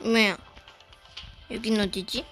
뭐야? 여긴 어디지?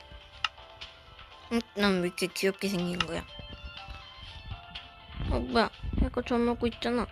응? 난왜 이렇게 귀엽게 생긴 거야? 어 뭐야? 이거 저먹고 있잖아.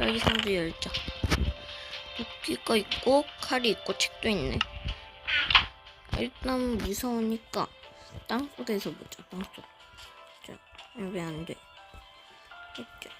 여기 상자 열자. 도끼가 있고 칼이 있고 책도 있네. 일단 무서우니까 땅속에서 보자. 땅속. 자, 왜안 돼? 이렇게.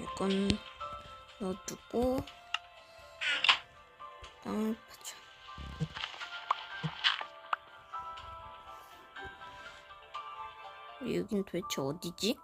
이건 넣어두고 땅을 파자. 여긴 도대체 어디지?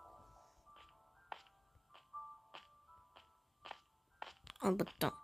아 맞다.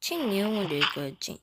책 내용을 읽어야지.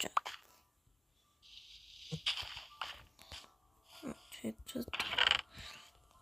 자. 어, 됐다.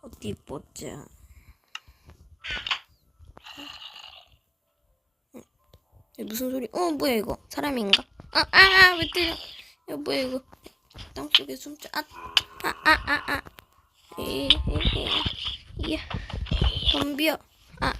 어디 보자. 이게 무슨 소리? 어 뭐야 이거 사람인가? 아아왜 때려? 야 뭐야 이거? 땅 속에 숨자. 아아아아 아, 아. 이야 덤비야. 아.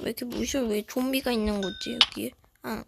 왜 이렇게 무셔? 왜 좀비가 있는 거지 여기에? 아.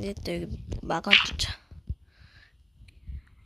됐다 여기 막아주자.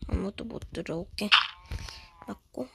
아무도 못 들어오게 막고.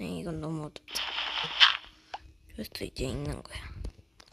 에이, 이건 너무 어둡다. 그래서 이제 읽는 거야.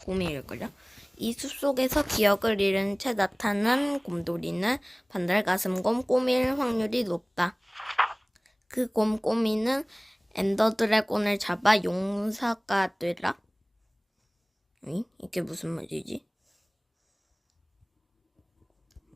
곰이 읽을려? 이 숲속에서 기억을 잃은 채 나타난 곰돌이는 반달가슴곰 꼬미일 확률이 높다. 그 곰 꼬미는 엔더 드래곤을 잡아 용사가 되라. 응? 이게 무슨 말이지?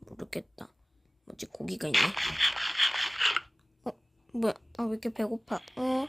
모르겠다. 뭐지 고기가 있네. 어 뭐야? 아 왜 이렇게 배고파? 어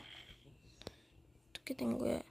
어떻게 된 거야?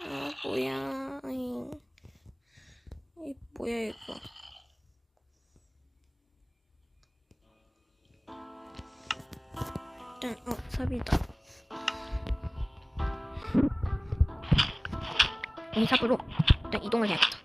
아 뭐야? 이 뭐야 이거? 일단 어 삽이다. 이 삽으로 일단 이동을 해야겠다.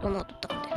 너무 어둡다 근데.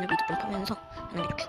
밑을 좀 파면서 이렇게.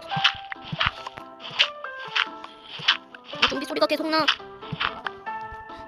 어, 좀비 소리가 계속 나.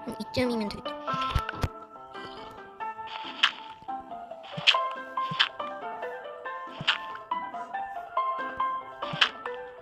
음, 이쯤이면 되겠다.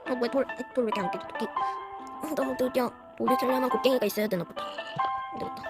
어, 뭐야, 돌, 돌왜 이렇게 안 깨져, 토끼. 어, 너무 느려. 돌이 쓰려면 곡괭이가 있어야 되나 보다. 안 되겠다.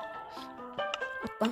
아빠.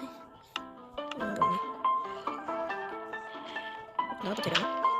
안 되네. 나도 되려나?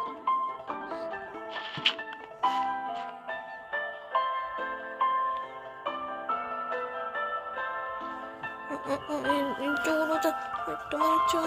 도망쳐.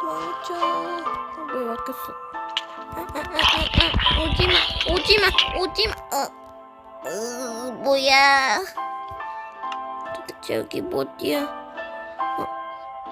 도망쳐. 어, 왜 막혔어? 아, 아, 아, 아, 아, 오지마, 오지마, 오지마. 어, 으, 뭐야? 도대체 여기 뭐 어디야? 어,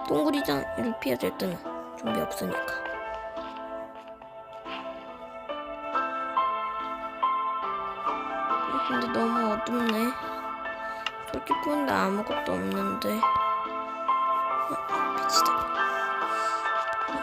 동굴이잖아. 이를 피해야 될 때는 준비 없으니까. 아, 근데 너무 어둡네. 저기 보는데 아무것도 없는데.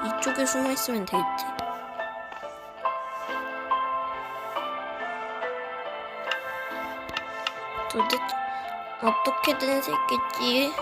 아. 이쪽에 숨어 있으면 되겠지. 도대체 어떻게든 새겠지.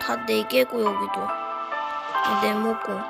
다 네 개고 여기도 네모고.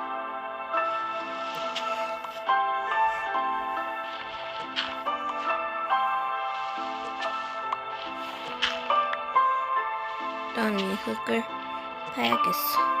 일단 이 흙을 파야겠어.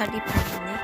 다리 파이네.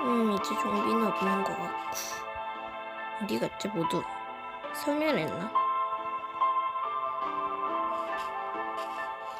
음, 이제 좀비는 없는 것 같고. 어디 갔지? 모두 소멸했나?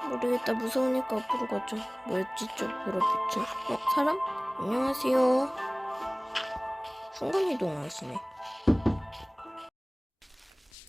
모르겠다. 무서우니까 앞으로 가자. 뭐였지? 좀 물어보지. 어, 사람? 안녕하세요. 순간이동 하시네.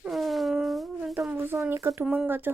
음, 일단 무서우니까 도망가자.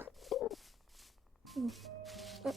음. 어?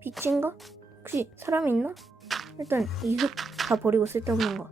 빛인가? 혹시 사람 있나? 일단 이 흙 다 버리고 쓸데없는 거.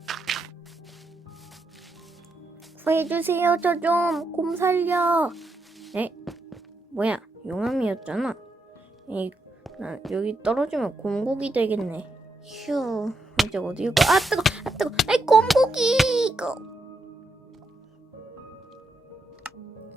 해주세요. 저 좀 곰 살려. 에? 뭐야? 용암이었잖아. 이, 나 여기 떨어지면 곰고기 되겠네. 휴. 이제 어디로 가? 아 뜨거, 아 뜨거. 아이 곰고기 이거.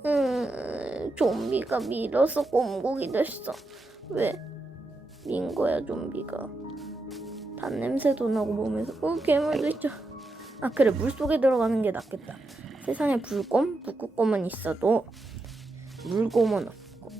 음, 좀비가 밀어서 곰고기 됐어. 왜? 민 거야 좀비가. 단 냄새도 나고 몸에서. 어 괴물도 있죠. 아 그래 물 속에 들어가는 게 낫겠다. 세상에 불곰, 북극곰은 있어도 물곰은 없,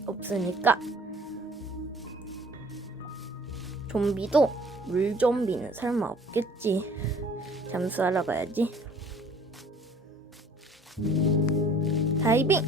없으니까 좀비도 물좀비는 설마 없겠지. 잠수하러 가야지. 다이빙.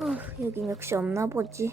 아, 여긴 역시 없나 보지.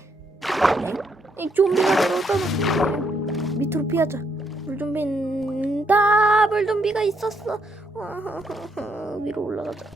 이 좀비가 들어오잖아. 밑으로 피하자. 물좀비 다 물좀비가 있었어. 아하하하. 위로 올라가자.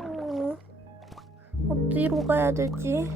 어, 어디로 가야 되지?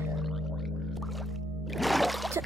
자,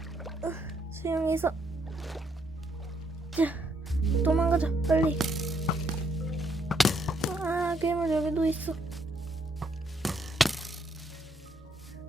어, 수영해서 자, 도망가자 빨리. 아 괴물 여기도 있어.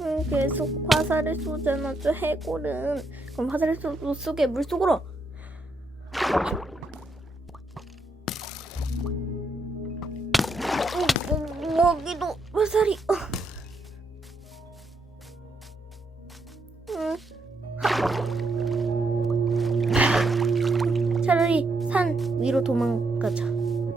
음, 계속 화살을 쏘잖아, 저 해골은. 그럼 화살을 쏘, 못 쏘게 물속으로. 어, 어, 여기도 화살이.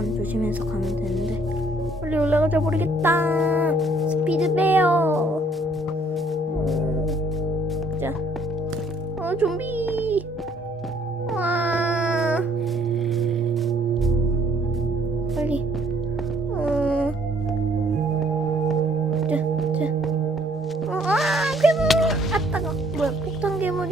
괴물만 조심해서 가면 되는데. 빨리 올라가자 모르겠다. 스피드 베어. 음, 자, 어 좀비.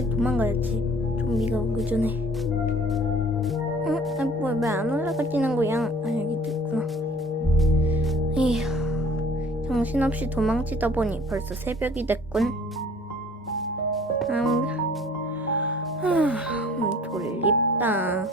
빨리 도망가야지. 좀비가 오기 전에. 응? 아, 뭐야, 왜안 올라가지는 거야? 아, 여기도 있구나. 에휴. 정신없이 도망치다 보니 벌써 새벽이 됐군. 아, 음, 졸립다.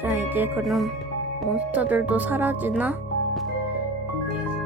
자, 이제 그럼 몬스터들도 사라지나?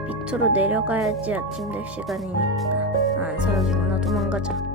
밑으로 내려가야지 아침 될 시간이니까. 아, 안 사라지구나. 도망가자.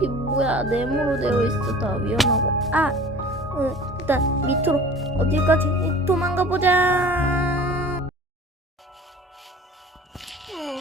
음, 여기 뭐야? 네모로 되어 있어. 다 위험하고. 아, 음, 일단 밑으로 어디까지 도망가 보자. 어,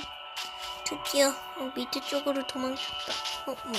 드디어 어, 밑에 쪽으로 도망쳤다. 어, 뭐?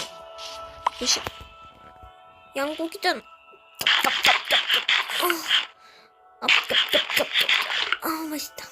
무시. 짭짭짭짭짭. 어. 아, 맛있다.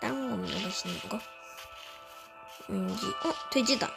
다른 거 없나 맛있는 거? 왠지 어 돼지다.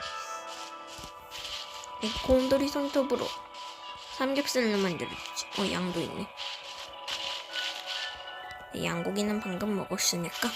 이 곰돌이 손톱으로 삼겹살을 만들어주지. 어 양도 있네. 이 양고기는 방금 먹었으니까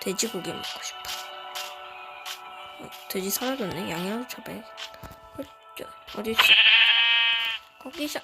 돼지고기 먹고 싶어. 어, 돼지 사라졌네. 양이라도 잡아야겠다. 어, 저, 어디 있어? 거기서.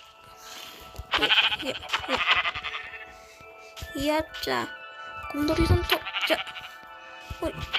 예. 이하자 곰돌이 손톱. 자. 어,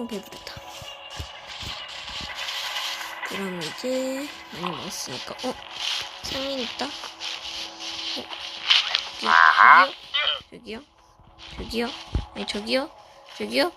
어, 배부르다. 그럼 이제 많이 먹었으니까, 어? 상인 있다? 어? 저기요? 저기요? 저기요? 아니, 저기요? 저기요?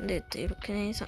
네, 또 이렇게 해서.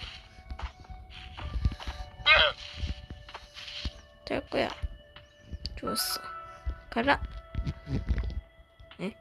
될 거야. 좋았어. 가라. 에?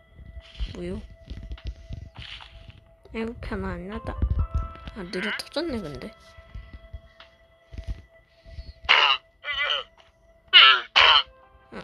뭐요? 아이고 편안 안 나다. 아 느려 터졌네 근데. 응.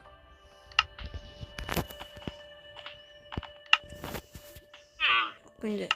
근데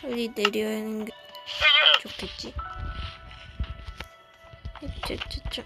빨리 내려야 하는 게 좋겠지? 짜짜짜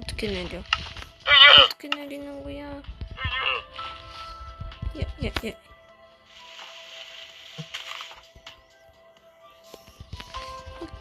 어떻게 내려? 어떻게 내리는 거야? 야, 야, 야.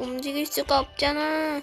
움직일 수가 없잖아.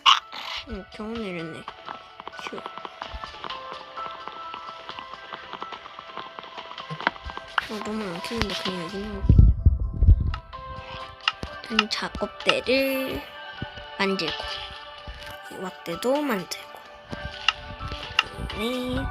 응, 겨우 내렸네. 휴. 어, 너무 안 키는데 그냥 여기 있는 거. 등 작업대를 만들고 이 왁대도 만들고 네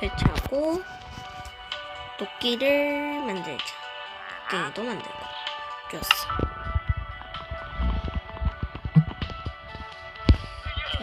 설치하고 도끼를 만들자 도끼도 만들고 좋았어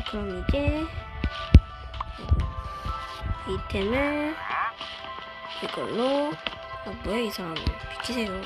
그럼 이제 아이템을 이걸로 아 뭐야 이 사람 비키세요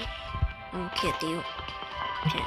아 이렇게 돼요. 자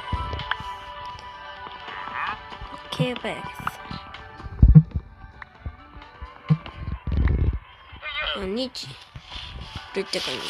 이렇게 해봐야겠어. 아니지. 그럴 때가 아니야.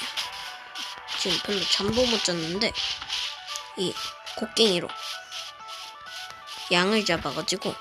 지금 별로 잠도 못 잤는데 이 곡괭이로 양을 잡아가지고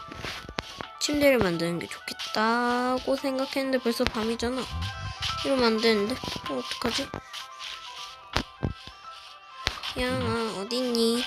침대를 만드는 게 좋겠다고 생각했는데 벌써 밤이잖아 이러면 안 되는데 어, 어떡하지? 양아 어딨니?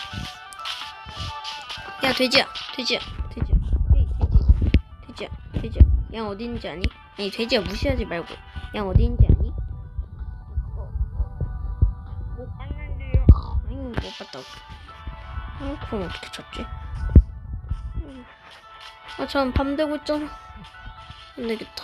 야 돼지야 돼지야 돼지야 에이 돼지 돼지야 돼지야 양 어딨는지 아니? 아니 돼지야 무시하지 말고 양 어딨는지 아니? 못 봤는데요 아니 못 봤다고 아 그럼 어떻게 찾지? 아 전 밤 되고 있잖아 안 되겠다.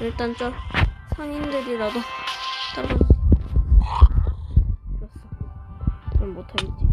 일단 저 상인들이라도 따라가 좋았어. 그럼 못하겠지.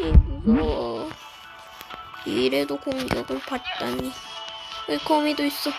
이 무서워. 이래도 공격을 받다니 왜 거미도 있어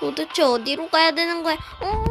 도대체 어디로 가야 되는 거야? 어,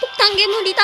폭탄 괴물이다.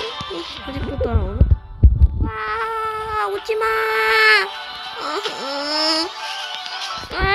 어, 아직도 따라오나? 와, 오지 마. 아,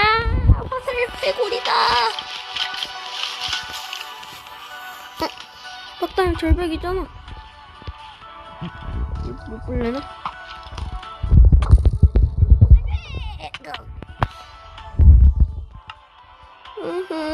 화살 회골이다. 어, 폭탄 절벽이잖아. 못 볼래나?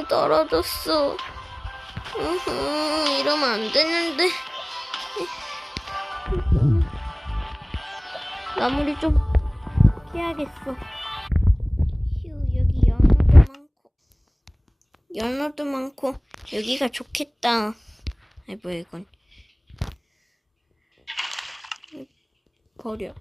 떨어졌어. 으흐, 이러면 안 되는데. 마무리 좀 해야겠어. 휴, 여기 연어도 많고. 연어도 많고, 여기가 좋겠다. 아이, 뭐야, 이건. 버려.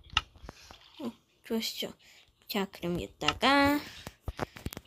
어, 좋았어. 자, 그럼 이따가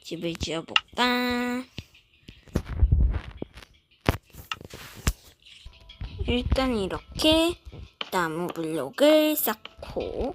집을 지어볼까? 일단 이렇게 나무 블록을 쌓고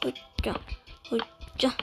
훌쩍 훌쩍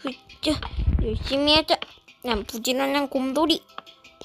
훌쩍 열심히 하자 난 부지런한 곰돌이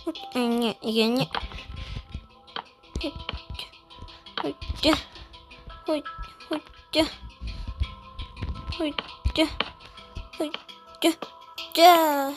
훌- 아니야 이게 아니야 훌쩍 훌쩍 훌쩍 훌쩍 훌쩍 자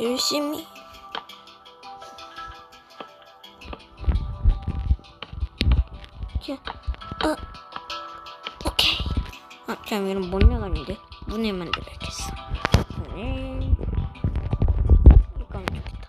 열심히 자, 어, 오케이. 아, 참 이런 못 나가는데 문을 만들어야겠어. 문을 이거 하면 좋겠다.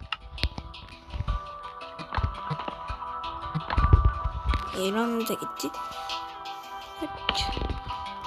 이러면 되겠지?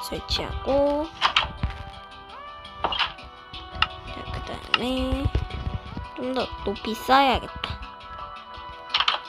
설치하고 자, 그 다음에 좀 더 높이 쌓아야겠다.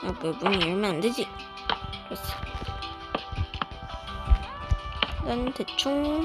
여기 문이 열면 안 되지? 그렇어. 난 대충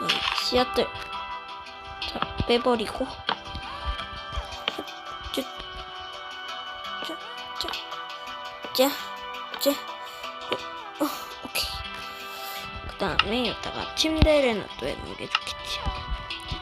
이 씨앗들 자 빼버리고 짜짜짜짜 어, 다음에 여기다가 침대를 놔둬야 되는 게 좋겠지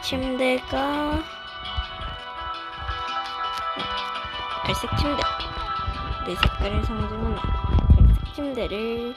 침대가 어, 갈색 침대 내 색깔을 상징하는 갈색 침대를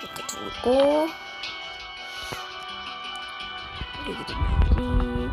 이렇게 두고 여기도 뭐지?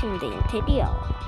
침대 인테리어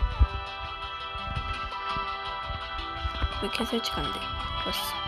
이렇게 돼. 됐어.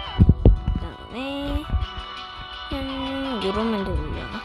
한 요러면 되려나?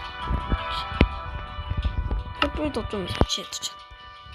횃불도 좀 설치해두자.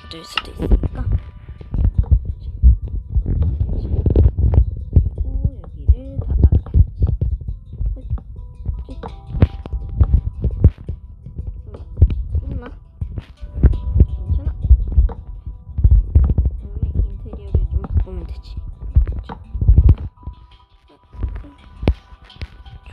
어두울 수도 있으니까.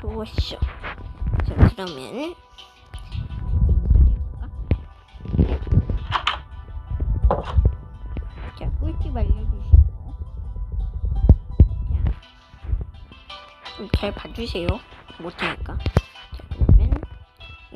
좋았어. 자 그러면 자 꿀팁 알려주시고. 자, 좀잘 봐주세요. 못하니까. 자 그러면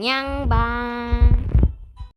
양방